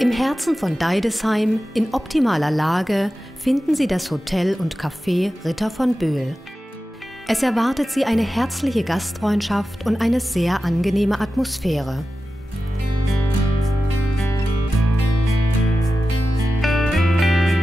Im Herzen von Deidesheim, in optimaler Lage, finden Sie das Hotel und Café Ritter von Böhl. Es erwartet Sie eine herzliche Gastfreundschaft und eine sehr angenehme Atmosphäre.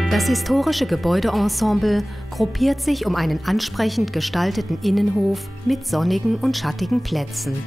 Das historische Gebäudeensemble gruppiert sich um einen ansprechend gestalteten Innenhof mit sonnigen und schattigen Plätzen.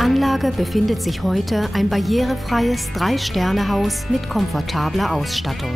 Der Anlage befindet sich heute ein barrierefreies Drei-Sterne-Haus mit komfortabler Ausstattung.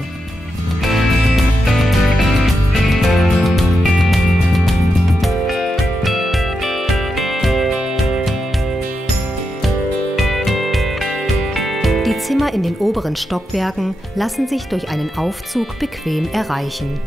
Die Zimmer in den oberen Stockwerken lassen sich durch einen Aufzug bequem erreichen.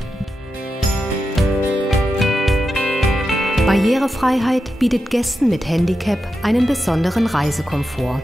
Barrierefreiheit bietet Gästen mit Handicap einen besonderen Reisekomfort.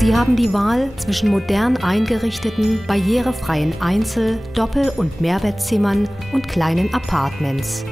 Sie haben die Wahl zwischen modern eingerichteten, barrierefreien Einzel-, Doppel- und Mehrbettzimmern und kleinen Apartments.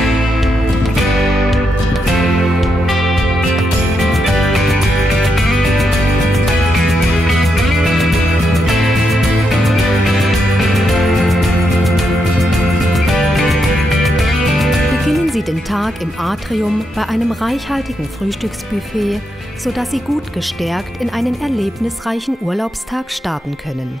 Tag im Atrium bei einem reichhaltigen Frühstücksbuffet, sodass Sie gut gestärkt in einen erlebnisreichen Urlaubstag starten können.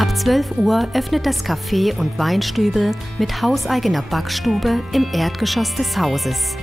Ab 12 Uhr öffnet das Café und Weinstübel mit hauseigener Backstube im Erdgeschoss des Hauses.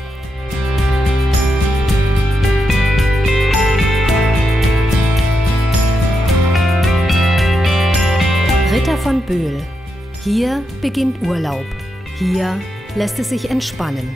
Ritter von Böhl. Hier beginnt Urlaub. Hier lässt es sich entspannen.